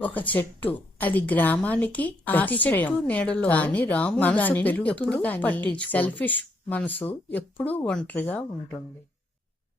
ఒక చెట్టు. అది గ్రామానికి ఆశ్రయం నీడలో కానీ రాము మనసు ఎప్పుడు పట్టించు సెల్ఫిష్ మనసు ఎప్పుడూ ఒంటరిగా ఉంటుంది.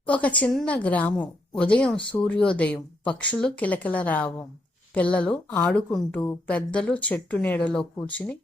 ఒక చిన్న గ్రామం. ఉదయం సూర్యోదయం. పక్షులు కిలకిల రావం. పిల్లలు ఆడుకుంటూ పెద్దలు చెట్టు నీడలో కూర్చుని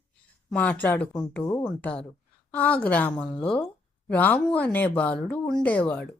మాట్లాడుకుంటూ ఉంటారు. ఆ గ్రామంలో రాము అనే బాలుడు ఉండేవాడు.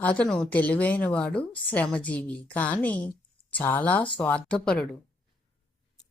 అతను తెలివైనవాడు శ్రమజీవి. కానీ చాలా స్వార్థపరుడు.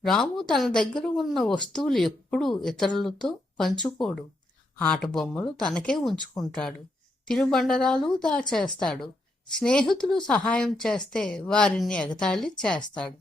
రాము తన దగ్గర ఉన్న వస్తువులు ఎప్పుడూ ఇతరులతో పంచుకోడు. ఆట బొమ్మలు తనకే ఉంచుకుంటాడు. తినుబండరాలు దాచేస్తాడు. స్నేహితులు సహాయం చేస్తే వారిని ఎగతాళి చేస్తాడు.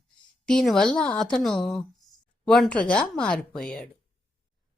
దీనివల్ల అతను ఒంటరిగా మారిపోయాడు.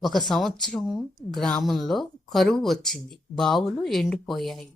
ఒక సంవత్సరం గ్రామంలో కరువు వచ్చింది. బావులు ఎండిపోయాయి.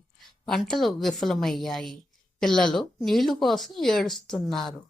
పంటలు విఫలమయ్యాయి. పిల్లలు నీళ్ళు కోసం ఏడుస్తున్నారు.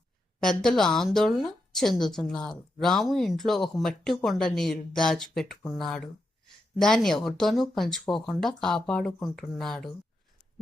పెద్దలు ఆందోళన చెందుతున్నారు. రాము ఇంట్లో ఒక మట్టి కొండ నీరు దాచిపెట్టుకున్నాడు. దాన్ని ఎవరితోనూ పంచుకోకుండా కాపాడుకుంటున్నాడు.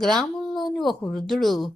గ్రామంలోని ఒక వృద్ధుడు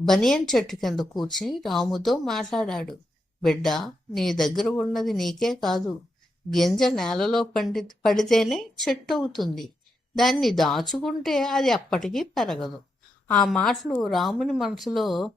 బనియన్ చెట్టు కింద కూర్చుని రాముతో మాట్లాడాడు. బిడ్డ నీ దగ్గర ఉన్నది నీకే కాదు. గింజ నేలలో పండి పడితేనే చెట్టు అవుతుంది. దాన్ని దాచుకుంటే అది అప్పటికీ పెరగదు. ఆ మాటలు రాముని మనసులో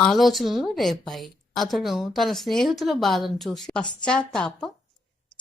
ఆలోచనలు రేపాయి. అతడు తన స్నేహితుల బాధను చూసి పశ్చాత్తాపం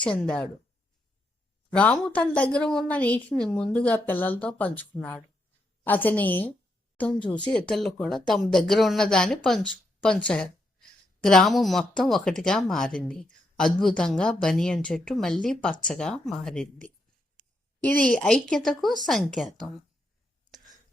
చెందాడు. రాము తన దగ్గర ఉన్న నీటిని ముందుగా పిల్లలతో పంచుకున్నాడు. అతని మొత్తం చూసి ఇతరులు కూడా తమ దగ్గర ఉన్న దాన్ని పంచు పంచారు. గ్రామం మొత్తం ఒకటిగా మారింది. అద్భుతంగా బనియన్ చెట్టు మళ్ళీ పచ్చగా మారింది. ఇది ఐక్యతకు సంకేతం.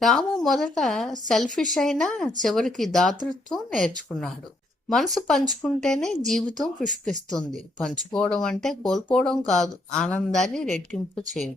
రాము మొదట సెల్ఫిష్ అయినా చివరికి దాతృత్వం నేర్చుకున్నాడు. మనసు పంచుకుంటేనే జీవితం పుష్పిస్తుంది. పంచుకోవడం అంటే కోల్పోవడం కాదు ఆనందాన్ని రెట్టింపు చేయడం.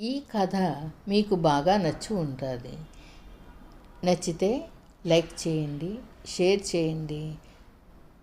ఈ కథ మీకు బాగా నచ్చి ఉంటుంది. నచ్చితే లైక్ చేయండి షేర్ చేయండి.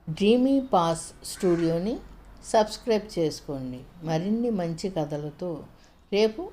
డ్రీమీ పాస్ స్టూడియోని సబ్స్క్రైబ్ చేసుకోండి. మరిన్ని మంచి కథలతో రేపు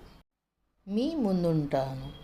మీ ముందుంటాను.